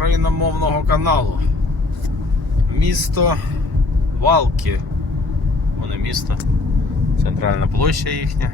україномовного каналу. Місто Валки. Воно місто. Центральна площа їхня.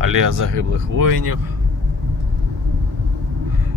Алея загиблих воїнів.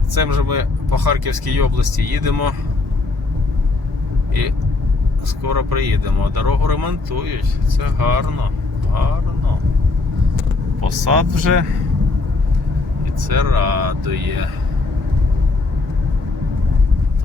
Цим же ми по Харківській області їдемо і скоро приїдемо. Дорогу ремонтують. Це гарно, гарно. Посад вже. І це радує.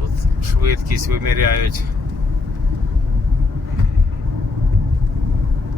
Тут швидкість виміряють.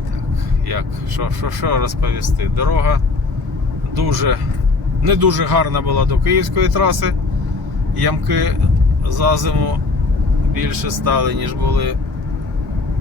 Так, як, що, що, що розповісти? Дорога дуже, не дуже гарна була до Київської траси. Ямки за зиму більше стали, ніж були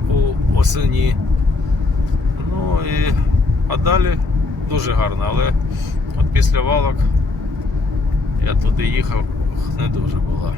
у осені. Ну і а далі дуже гарно, але от після валок я туди їхав, не дуже було.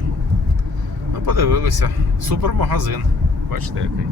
Ми подивилися. Супермагазин. Бачите який?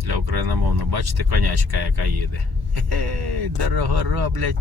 Для україномовного, бачите, конячка, яка їде. Хе-хе, дорого роблять.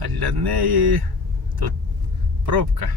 А для неї тут пробка.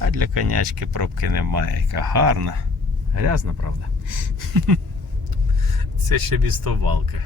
А для конячки пробки немає. Яка гарна. Грязна, правда. Це ще місто Валки.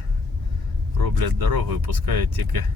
Роблять дорогу і пускають тільки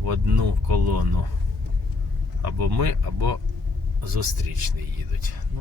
в одну колону. Або ми, або зустрічний їдуть. Ну,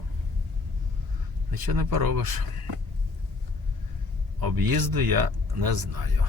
нічого не поробиш. Об'їзду я не знаю.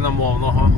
Намовного.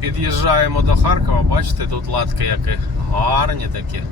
Під'їжджаємо до Харкова, бачите, тут латки які гарні такі.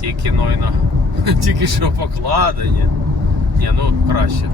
Тільки нойно. Тільки що покладені. Ні, ну краще.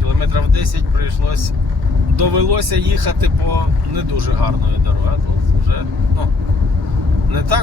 Кілометрів 10 прийшлось. Довелося їхати по не дуже гарної дороги. Тут вже,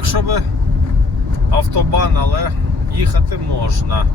так, щоб автобан, але їхати можна.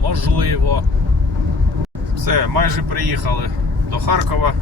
Можливо. Все, майже приїхали до Харкова.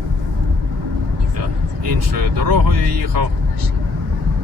Я іншою дорогою їхав.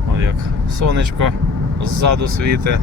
От як сонечко ззаду світе.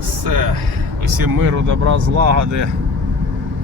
Все. Усім миру, добра, злагоди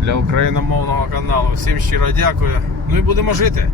для україномовного каналу. Всім щиро дякую. Ну і будемо жити.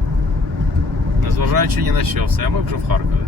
Незважаючи ні на що, все, ми вже в Харкові.